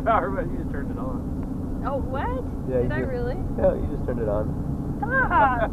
power button. You just turned it on. Oh, what? Yeah, Did I you- really? Yeah, you just turned it on. Stop!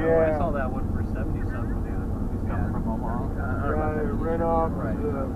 I saw that one for 70 something. He's coming from Omaha. Right, right off Right. the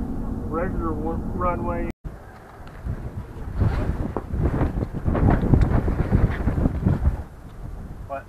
regular runway. What?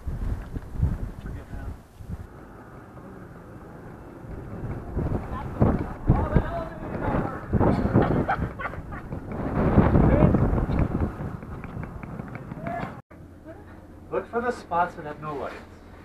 Look for spots that have no lights.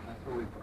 That's what we put.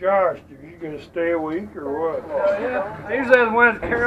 Josh, are you gonna stay a week or what? Oh, yeah. I usually have the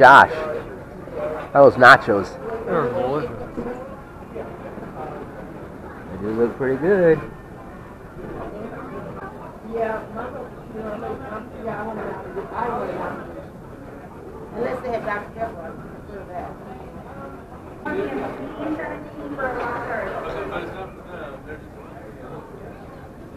Josh. How those nachos? They're delicious. They do look pretty good. Yeah. Unless they have Dr. Pepper.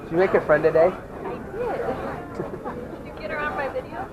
Did you make a friend today? I did. Did you get her on my video?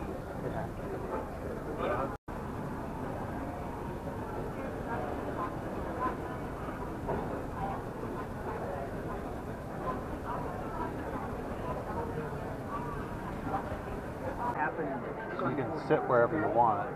So you can sit wherever you want.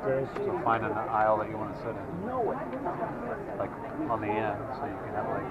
Okay. So find an aisle that you want to sit in. Like on the end, so you can have like.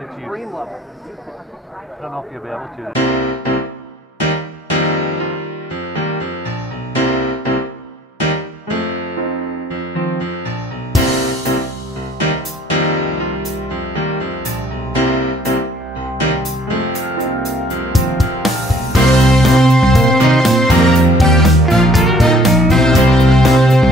If you, I don't know if you'll be able to.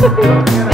Thank you.